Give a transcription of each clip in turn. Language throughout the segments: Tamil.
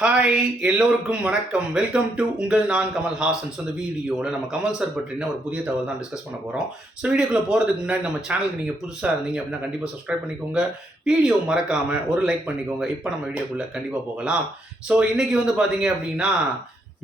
ஹாய் எல்லோருக்கும் வணக்கம். வெல்கம் டு உங்கள் நான் கமல் ஹாசன். ஸோ இந்த வீடியோவில் நம்ம கமல் சார் பற்றின ஒரு புதிய தகவல் தான் டிஸ்கஸ் பண்ண போகிறோம் ஸோ வீடியோக்குள்ளே போகிறதுக்கு முன்னாடி நம்ம சேனலுக்கு நீங்கள் புதுசாக இருந்தீங்க அப்படின்னா கண்டிப்பாக சப்ஸ்கிரைப் பண்ணிக்கோங்க. வீடியோ மறக்காமல் ஒரு லைக் பண்ணிக்கோங்க. இப்போ நம்ம வீடியோக்குள்ளே கண்டிப்பாக போகலாம். ஸோ இன்றைக்கி வந்து பார்த்தீங்க அப்படின்னா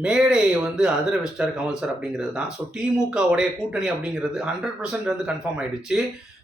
மேடையை வந்து அதிர வச்சிட்டார் கமல் சார் அப்படிங்கிறது தான். ஸோ திமுகவுடைய கூட்டணி அப்படிங்கிறது ஹண்ட்ரட் பர்சன்ட் வந்து கன்ஃபார்ம் ஆகிடுச்சு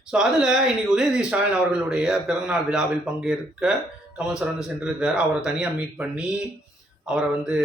ஸோ அதில் இன்றைக்கி உதயநிதி ஸ்டாலின் அவர்களுடைய பிறந்தநாள் விழாவில் பங்கேற்க கமல் சார் வந்து சென்றிருக்கிறார். அவரை தனியாக மீட் பண்ணி அவரை வந்து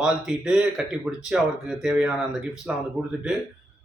வாழ்த்திட்டு கட்டி பிடிச்சி அவருக்கு தேவையான அந்த கிஃப்ட்ஸ்லாம் வந்து கொடுத்துட்டு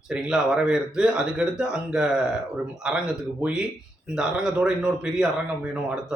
சரிங்களா வரவேற்று. அதுக்கடுத்து அங்கே ஒரு அரங்கத்துக்கு போய் இந்த அரங்கத்தோட இன்னொரு பெரிய அரங்கம் வேணும் அடுத்த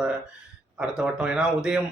அடுத்த வட்டம். ஏன்னா உதயம்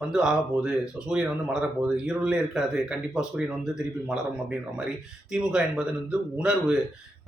வந்து ஆக போகுது ஸோ சூரியன் வந்து மலர போகுது இருளே இருக்காது. கண்டிப்பாக சூரியன் வந்து திருப்பி மலரும் அப்படின்ற மாதிரி திமுக என்பது வந்து உணர்வு.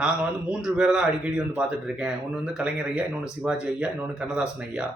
நாங்கள் வந்து மூன்று பேரை தான் அடிக்கடி வந்து பார்த்துட்டு இருக்கேன் ஒன்று வந்து கலைஞர் ஐயா இன்னொன்று சிவாஜி ஐயா இன்னொன்று கண்ணதாசன் ஐயா.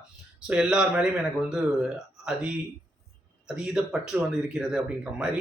ஸோ எல்லார் மேலேயும் எனக்கு வந்து அதி அதீத பற்று வந்து இருக்கிறது அப்படின்ற மாதிரி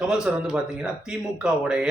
கமல் சார் வந்து பார்த்தீங்கன்னா திமுகவுடைய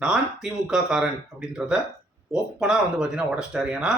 நான் திமுக காரன் அப்படின்றத ஓப்பனாக வந்து பார்த்தீங்கன்னா உடச்சிட்டார். ஏன்னா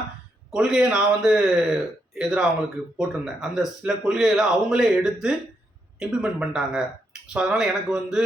கொள்கையை நான் வந்து எதிராக அவங்களுக்கு போட்டிருந்தேன். அந்த சில கொள்கைகளை அவங்களே எடுத்து இம்ப்ளிமெண்ட் பண்ணிட்டாங்க. ஸோ அதனால் எனக்கு வந்து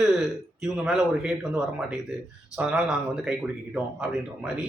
இவங்க மேலே ஒரு ஹேட் வந்து வரமாட்டேங்குது. ஸோ அதனால் நாங்கள் வந்து கை குலுக்கிக்கிட்டோம் அப்படின்ற மாதிரி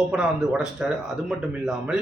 ஓப்பனாக வந்து உடச்சிட்டாரு. அது மட்டும் இல்லாமல்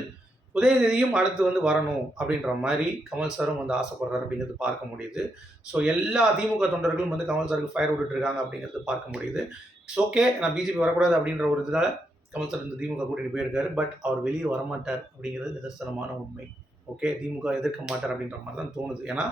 உதயநிதியும் அடுத்து வந்து வரணும் அப்படின்ற மாதிரி கமல் சாரும் வந்து ஆசைப்படுறாரு அப்படிங்கிறது பார்க்க முடியுது. ஸோ எல்லா திமுக தொண்டர்களும் வந்து கமல் சாருக்கு ஃபயர் விட்டுட்டு இருக்காங்க அப்படிங்கிறது பார்க்க முடியுது. இட்ஸ் ஓகே நான் பிஜேபி வரக்கூடாது அப்படின்ற ஒரு இதில் கமல் சார் இந்த திமுக கூட்டணி போயிருக்காரு. பட் அவர் வெளியே வரமாட்டார் அப்படிங்கிறது நிதர்சனமான உண்மை. ஓகே திமுக எதிர்க்க மாட்டார் அப்படின்ற மாதிரி தான் தோணுது. ஏன்னா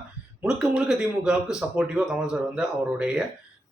முழுக்க முழுக்க திமுகவுக்கு சப்போர்ட்டிவாக கமல் சார் வந்து அவருடைய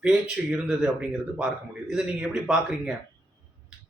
பேச்சு இருந்தது அப்படிங்கிறது பார்க்க முடியுது. இதை நீங்கள் எப்படி பார்க்குறீங்க?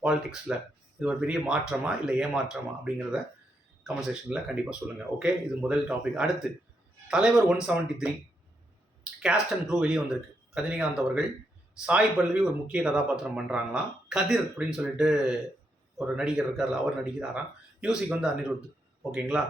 பாலிடிக்ஸில் இது ஒரு பெரிய மாற்றமா இல்லை ஏமாற்றமா அப்படிங்கிறத கமெண்ட் செக்ஷனில் கண்டிப்பாக சொல்லுங்கள் ஓகே இது முதல் டாபிக் அடுத்து தலைவர் one seventy three cast and crew வெளியே வந்திருக்கு. ரஜினிகாந்த் அவர்கள் சாய் பல்லவி ஒரு முக்கிய கதாபாத்திரம் பண்ணுறாங்களாம் கதிர் அப்படின்னு சொல்லிட்டு ஒரு நடிகர் இருக்கார்ல அவர் நடிக்கிறாராம். மியூசிக் வந்து அனிருத் ஓகேங்களா?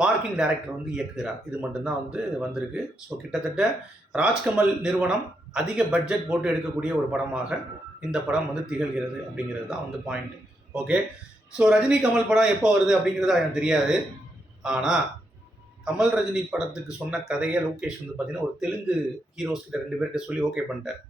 பார்க்கிங் டைரக்டர் வந்து இயக்குகிறார். இது மட்டும்தான் வந்து வந்திருக்கு. ஸோ கிட்டத்தட்ட ராஜ்கமல் நிறுவனம் அதிக பட்ஜெட் போட்டு எடுக்கக்கூடிய ஒரு படமாக இந்த படம் வந்து திகழ்கிறது அப்படிங்கிறது தான் வந்து point okay so Rajini Kamal படம் எப்போ வருது அப்படிங்கிறது எனக்கு தெரியாது. ஆனால் கமல் ரஜினி படத்துக்கு சொன்ன கதையை லோகேஷ் வந்து பார்த்தீங்கன்னா ஒரு தெலுங்கு ஹீரோஸ் கிட்ட ரெண்டு பேர்கிட்ட சொல்லி ஓகே பண்ணிட்டார்.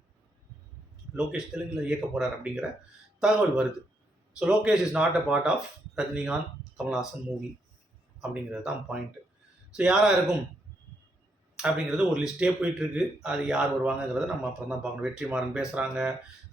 லோகேஷ் தெலுங்கில் இயக்க போகிறார் அப்படிங்கிற தகவல் வருது. So Lokesh is not a part of Rajinikanth Kamal Haasan movie அப்படிங்கிறது தான் பாயிண்ட்டு ஸோ யாராக இருக்கும் அப்படிங்கிறது ஒரு லிஸ்ட்டே போயிட்டுருக்கு அது யார் வருவாங்கங்கிறத நம்ம அப்புறம் தான் பார்க்கணும். வெற்றிமாறன் பேசுகிறாங்க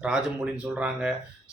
ராஜமௌலின்னு சொல்கிறாங்க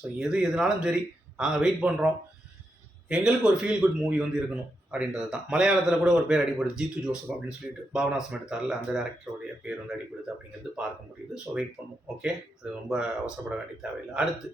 ஸோ எது எதுனாலும் சரி நாங்கள் வெயிட் பண்ணுறோம் எங்களுக்கு ஒரு ஃபீல் குட் மூவி வந்து இருக்கணும் அப்படின்றது தான். மலையாளத்தில் கூட ஒரு பேர் அடிபடுது ஜீத்து ஜோசப் அப்படின்னு சொல்லிட்டு பாவனாசம் எடுத்தார்ல அந்த டேரக்டருடைய பேர் வந்து அடிபடுது அப்படிங்கிறது பார்க்க முடியுது. ஸோ வெயிட் பண்ணும். ஓகே அது ரொம்ப அவசரப்பட வேண்டிய தேவையில்லை. அடுத்து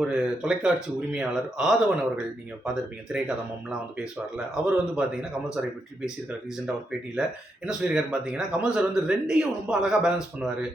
ஒரு தொலைக்காட்சி உரிமையாளர் ஆதவன் அவர்கள் நீங்கள் பார்த்துருப்பீங்க திரைக்கதமம்லாம் வந்து பேசுவார்ல. அவர் வந்து பார்த்தீங்கன்னா கமல் சாரை பற்றி பேசியிருக்காரு ரீசெண்டாக ஒரு பேட்டியில். என்ன சொல்லியிருக்காருன்னு பார்த்தீங்கன்னா கமல் சார் வந்து ரெண்டையும் ரொம்ப அழகாக பேலன்ஸ் பண்ணுவார்.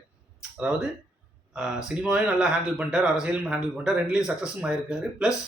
அதாவது சினிமாவையும் நல்லா ஹேண்டில் பண்ணிட்டார் அரசியலும் ஹேண்டில் பண்ணிட்டார் ரெண்டுலேயும் சக்ஸஸும் ஆயிருக்காரு. ப்ளஸ்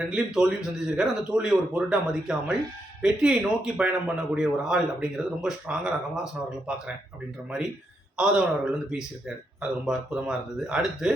ரெண்டுலேயும் தோல்வியும் சந்திச்சிருக்காரு. அந்த தோல்வியை ஒரு பொருட்டாக மதிக்காமல் வெற்றியை நோக்கி பயணம் பண்ணக்கூடிய ஒரு ஆள் அப்படிங்கிறது ரொம்ப ஸ்ட்ராங்காக நான் கமல்ஹாசன் அவர்களை பார்க்குறேன் அப்படின்ற மாதிரி ஆதவன் அவர்கள் வந்து பேசியிருக்காரு. அது ரொம்ப அற்புதமாக இருந்தது. அடுத்து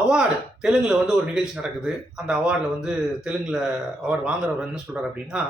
அவார்டு. தெலுங்கில் வந்து ஒரு நிகழ்ச்சி நடக்குது. அந்த அவார்டில் வந்து தெலுங்கில் அவார்டு வாங்குறவர் என்ன சொல்கிறார் அப்படின்னா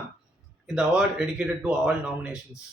இந்த award dedicated to all nominations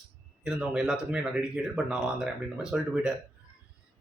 இருந்தவங்க எல்லாத்துக்குமே நான் டெடிக்கேட்டட் பட் நான் வாங்குறேன் அப்படின்ற மாதிரி சொல்லிட்டு போயிட்டார்.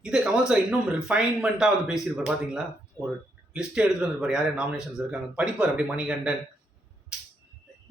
இதை கமல் சார் இன்னும் ரிஃபைன்மெண்ட்டாக வந்து பேசியிருப்பார். பார்த்தீங்களா ஒரு லிஸ்ட்டே எடுத்துகிட்டு வந்திருப்பார் யார் யார் நாமினேஷன்ஸ் இருக்காங்க. படிப்பார் அப்படி மணிகண்டன்.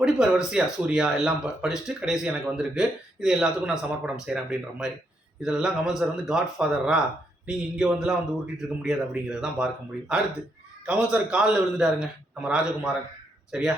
படிப்பார் வரிசையா சூர்யா எல்லாம் ப படிச்சுட்டு கடைசி எனக்கு வந்திருக்கு. இது எல்லாத்துக்கும் நான் சமர்ப்பணம் செய்கிறேன் அப்படின்ற மாதிரி. இதிலெல்லாம் கமல் சார் வந்து காட் ஃபாதரா நீங்கள் இங்கே வந்துலாம் வந்து ஊட்டிகிட்டு இருக்க முடியாது அப்படிங்கிறது தான் பார்க்க முடியும். அடுத்து கமல் சார் காலில் விழுந்துட்டாருங்க நம்ம ராஜகுமாரன். சரியா?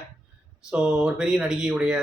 ஸோ ஒரு பெரிய நடிகையுடைய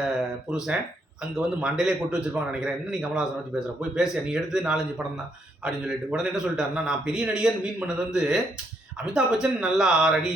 புருஷன் அங்கே வந்து மண்டையிலே கொட்டு வச்சிருப்பாங்க நினைக்கிறேன். என்ன நீ கமல்ஹாசன் வச்சு பேசுகிற போய் பேச நீ எடுத்து நாலஞ்சு படம் தான் அப்படின்னு சொல்லிட்டு. உடனே என்ன சொல்லிட்டாருன்னா நான் பெரிய நடிகர் மீன் பண்ணது வந்து அமிதாப் பச்சன் நல்லா ஆறு அடி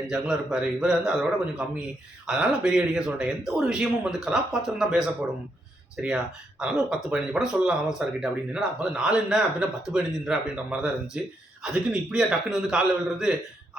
அஞ்சு அங்குலம் இருப்பார். இவர் வந்து அதோட கொஞ்சம் கம்மி. அதனால நான் பெரிய அடிக்க சொல்லிட்டேன் எந்த ஒரு விஷயமும் வந்து கதாபாத்திரம் தான் பேசப்படும். சரியா? அதனால ஒரு பத்து பதினஞ்சு படம் சொல்லலாம் அமல் சார் கிட்ட அப்படின்னு. நான் வந்து நாலு என்ன? அப்படின்னா பத்து பதினஞ்சுன்ற அப்படின்ற மாதிரி தான் இருந்துச்சு. அதுக்குன்னு இப்படியா டக்குன்னு வந்து காலில் விழுறது?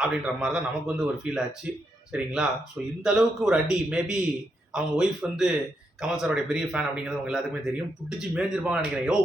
அப்படின்ற மாதிரி தான் நமக்கு வந்து ஒரு ஃபீல் ஆச்சு. சரிங்களா? ஸோ இந்த அளவுக்கு ஒரு அடி. மேபி அவங்க ஒய்ஃப் வந்து கமல் சாரோடைய பெரிய ஃபேன் அப்படிங்கிறது அவங்க எல்லாத்துக்குமே தெரியும். புட்டிச்சு மேய்ஞ்சிருப்பாங்க நினைக்கிறேன். யோ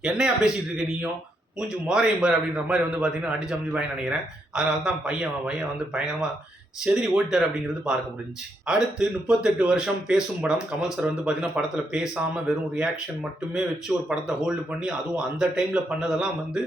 என்னையா பேசிகிட்டு இருக்க நீயும்? மூஞ்சி மோரையும் பார் அப்படின்ற மாதிரி வந்து பார்த்தீங்கன்னா அடிச்சு அமைச்சுப்பாங்கன்னு நினைக்கிறேன். அதனால தான் பையன் அவன் பையன் வந்து பயங்கரமாக செதிரி ஓட்டார் அப்படிங்கிறது பார்க்க முடிஞ்சுச்சு. அடுத்து முப்பத்தெட்டு வருஷம் பேசும் படம். கமல் சார் வந்து பார்த்தீங்கன்னா படத்தில் பேசாமல் வெறும் ரியாக்ஷன் மட்டுமே வச்சு ஒரு படத்தை ஹோல்டு பண்ணி அதுவும் அந்த டைமில் பண்ணதெல்லாம் வந்து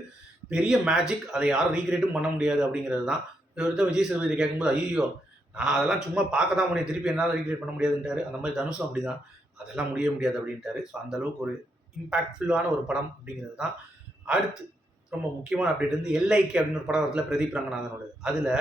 பெரிய மேஜிக் அதை யாரும் ரீக்ரியேட்டும் பண்ண முடியாது அப்படிங்கிறது தான் இவர்கிட்ட விஜய் சேதுபதி கேட்கும்போது ஐயோ நான் அதெல்லாம் சும்மா பார்க்க தான் முடியும். திருப்பி என்னால் ரீக்ரியேட் பண்ண முடியாதுன்றாரு அந்த மாதிரி தனுஷும் அப்படி தான் அதெல்லாம் முடிய முடியாது அப்படின்ட்டாரு. ஸோ அந்தளவுக்கு ஒரு இம்பாக்ட்ஃபுல்லான ஒரு படம் அப்படிங்கிறது தான் அடுத்து ரொம்ப முக்கியமான அப்டேட் வந்து எல்ஐகே அப்படின்னு ஒரு படம் வரல பிரதீப் ரங்கநாதனோட அதில்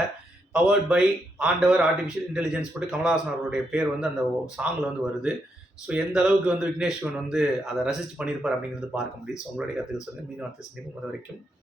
பவர்ட் பை ஆண்டவர் ஆர்டிஃபிஷியல் இன்டெலிஜென்ஸ் போட்டு கமலஹாசன் அவருடைய பேர் வந்து அந்த சாங்கில் வந்து வருது. ஸோ எந்த அளவுக்கு வந்து விக்னேஷ்வன் வந்து அதை ரசிச்சு பண்ணியிருப்பார் அப்படிங்கிறது பார்க்க முடியுது. ஸோ உங்களுடைய கருத்துக்கள் சொல்லுங்கள் மீன் வார்த்தை சிந்திக்கும் வரைக்கும்